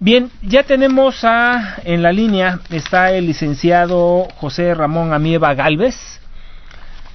Bien, ya tenemos a, en la línea, está el licenciado José Ramón Amieva Galvez.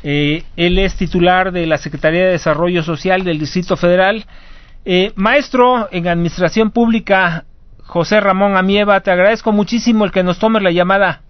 Eh, él es titular de la Secretaría de Desarrollo Social del Distrito Federal. Eh, maestro en Administración Pública, José Ramón Amieva, te agradezco muchísimo el que nos tomes la llamada.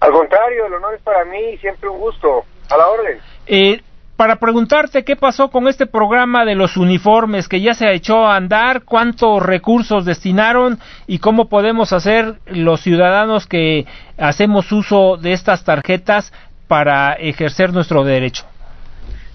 Al contrario, el honor es para mí y siempre un gusto. A la orden. Eh, para preguntarte qué pasó con este programa de los uniformes que ya se echó a andar, cuántos recursos destinaron y cómo podemos hacer los ciudadanos que hacemos uso de estas tarjetas para ejercer nuestro derecho.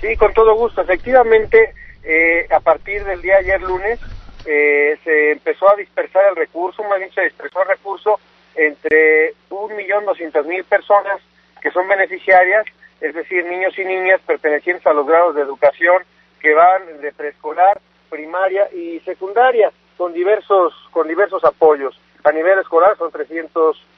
Sí, con todo gusto. Efectivamente, eh, a partir del día ayer lunes eh, se empezó a dispersar el recurso, más bien dispersó el recurso entre un millón doscientos mil personas que son beneficiarias es decir, niños y niñas pertenecientes a los grados de educación que van de preescolar, primaria y secundaria, con diversos, con diversos apoyos. A nivel escolar son 300,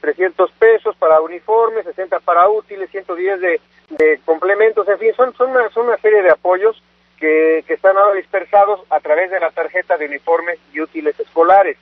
300 pesos para uniformes, 60 para útiles, 110 de, de complementos, en fin, son, son, una, son una serie de apoyos que, que están ahora dispersados a través de la tarjeta de uniformes y útiles escolares.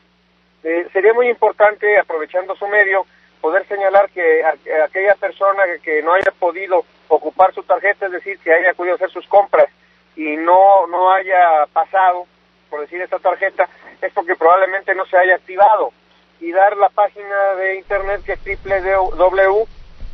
Eh, sería muy importante, aprovechando su medio, poder señalar que aquella persona que, no haya podido ocupar su tarjeta, es decir, que haya podido hacer sus compras y no, no haya pasado, por decir esta tarjeta, es porque probablemente no se haya activado. Y dar la página de internet que es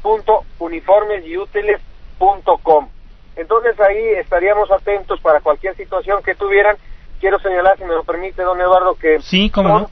www.uniformesyútiles.com. Entonces ahí estaríamos atentos para cualquier situación que tuvieran. Quiero señalar, si me lo permite, don Eduardo, que sí, ¿cómo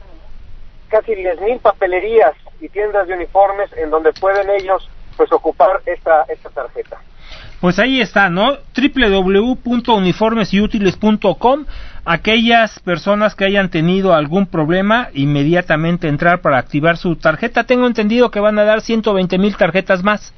casi 10.000 papelerías y tiendas de uniformes en donde pueden ellos pues ocupar esta, esta tarjeta. Pues ahí está, ¿no? www.uniformesyútiles.com Aquellas personas que hayan tenido algún problema, inmediatamente entrar para activar su tarjeta. Tengo entendido que van a dar 120 mil tarjetas más.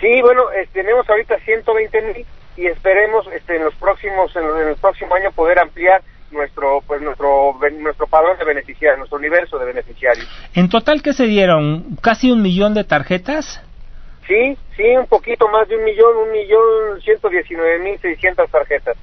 Sí, bueno, eh, tenemos ahorita 120 mil y esperemos este, en los próximos, en, en el próximo año poder ampliar nuestro pues nuestro nuestro padrón de beneficiarios, nuestro universo de beneficiarios. En total qué se dieron casi un millón de tarjetas. Sí, sí, un poquito más de un millón, un millón ciento diecinueve mil seiscientas tarjetas.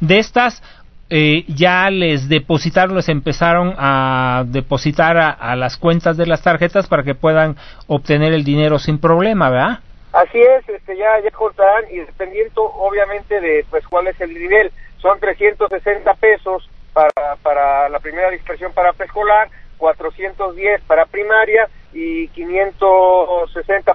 De estas eh, ya les depositaron, les empezaron a depositar a, las cuentas de las tarjetas para que puedan obtener el dinero sin problema, ¿verdad? Así es, este, ya, ya contarán y dependiendo obviamente de pues cuál es el nivel son 360 pesos para, para la primera dispersión para preescolar, 410 para primaria y 560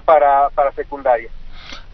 para, para secundaria.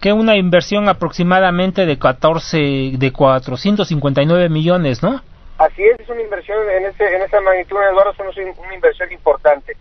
Que una inversión aproximadamente de 14, de 459 millones, ¿no? Así es, es una inversión en, ese, en esa magnitud, Eduardo, es una inversión importante.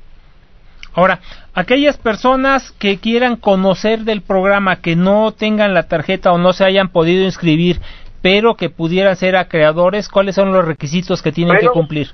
Ahora, aquellas personas que quieran conocer del programa, que no tengan la tarjeta o no se hayan podido inscribir, pero que pudieran ser acreedores, ¿cuáles son los requisitos que tienen que cumplir?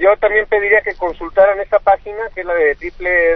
Yo también pediría que consultaran esta página, que es la de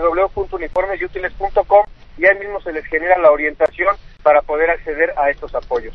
www.uniformesyútiles.com, y ahí mismo se les genera la orientación para poder acceder a estos apoyos.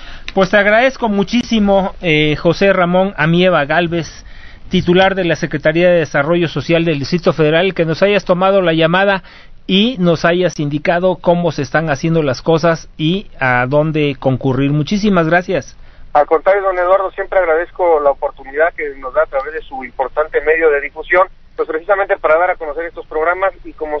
Pues te agradezco muchísimo, eh, José Ramón Amieva Galvez, titular de la Secretaría de Desarrollo Social del Distrito Federal, que nos hayas tomado la llamada y nos hayas indicado cómo se están haciendo las cosas y a dónde concurrir. Muchísimas gracias. Al contrario, don Eduardo, siempre agradezco la oportunidad que nos da a través de su importante medio de difusión, pues precisamente para dar a conocer estos programas y como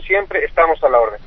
siempre estamos a la orden.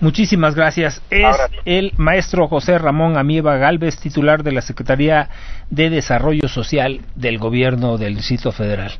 Muchísimas gracias. Es el maestro José Ramón Amieva Galvez, titular de la Secretaría de Desarrollo Social del Gobierno del Distrito Federal.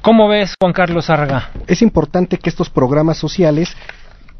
¿Cómo ves, Juan Carlos Arga? Es importante que estos programas sociales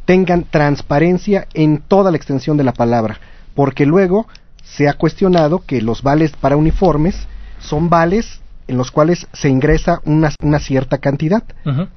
tengan transparencia en toda la extensión de la palabra, porque luego se ha cuestionado que los vales para uniformes son vales en los cuales se ingresa una, una cierta cantidad,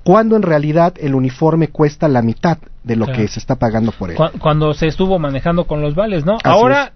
cuando en realidad el uniforme cuesta la mitad de lo que se está pagando por él. Cuando se estuvo manejando con los vales, ¿no? Ahora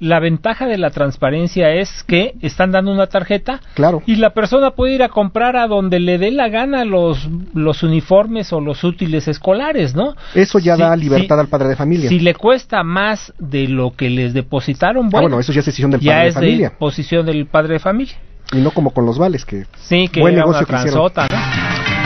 la ventaja de la transparencia es que están dando una tarjeta claro. y la persona puede ir a comprar a donde le dé la gana los, los uniformes o los útiles escolares, ¿no? Eso ya da libertad al padre de familia. Si le cuesta más de lo que les depositaron, ah, bueno, eso ya es decisión del padre de familia. es posición del padre de familia. Y no como con los vales que sí, que buen negocio una ¿no?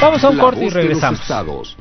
Vamos a un corte y regresamos.